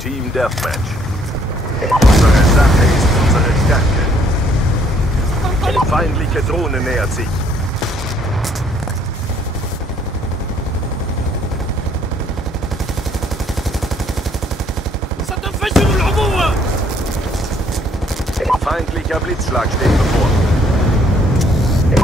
Team Deathmatch. Unsere Sache ist unsere Stärke. Die feindliche Drohne nähert sich. Feindlicher Blitzschlag steht bevor.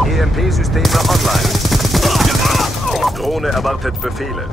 EMP-Systeme online. Drohne erwartet Befehle.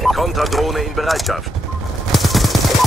Konterdrohne in Bereitschaft.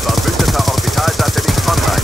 Verbündeter Orbitalsatellit online.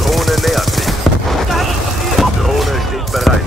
Drohne nähert sich. Drohne steht bereit.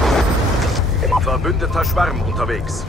Verbündeter Schwarm unterwegs.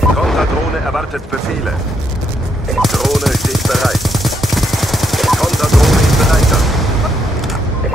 Konterdrohne erwartet Befehle. Drohne steht bereit. Konterdrohne in Bereitschaft.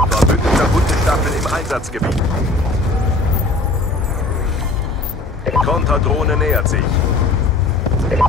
Verbündeter Bundesstaffel im Einsatzgebiet. Konterdrohne nähert sich.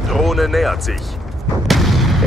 Drohne nähert sich.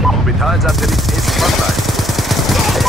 Orbitalsatellit ist online.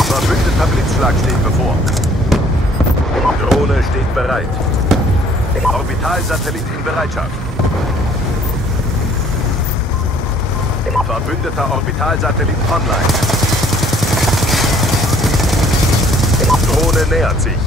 Verbündeter Blitzschlag steht bevor. Drohne steht bereit. Orbitalsatellit in Bereitschaft. Verbündeter Orbitalsatellit online. Drohne nähert sich.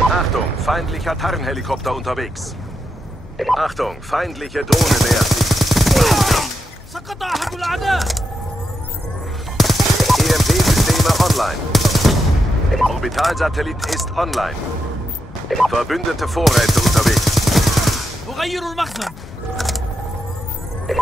Achtung, feindlicher Tarnhelikopter unterwegs. Achtung, feindliche Drohne nähert sich. EMP-Systeme online. Orbitalsatellit ist online. Verbündete Vorräte unterwegs.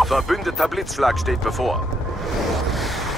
Verbündeter Blitzschlag steht bevor.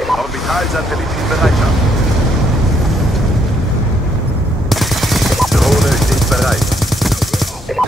Orbitalsatellit in Bereitschaft.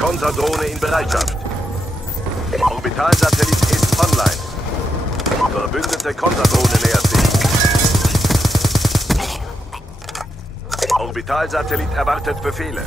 Konterdrohne in Bereitschaft. Orbitalsatellit ist online. Verbündete Konterdrohne nähert sich. Orbitalsatellit erwartet Befehle.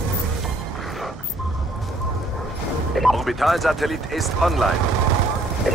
Orbitalsatellit ist online.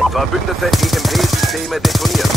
Verbündete EMP-Systeme detoniert.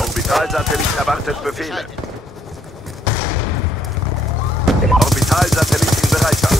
Orbitalsatellit erwartet Befehle. Zentralsatellit in Bereitschaft.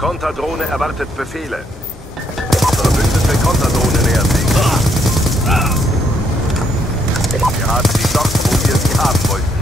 Konterdrohne erwartet Befehle. Verbündete Konterdrohne nähert sich. Wir haben sie dort, wo wir sie haben wollten.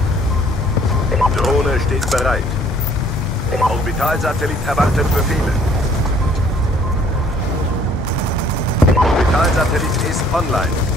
Drohne steht bereit. Orbitalsatellit erwartet Befehle. Orbitalsatellit ist online.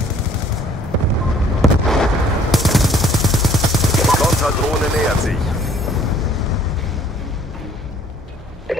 Konterdrohne nähert sich.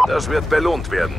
Das wird belohnt werden.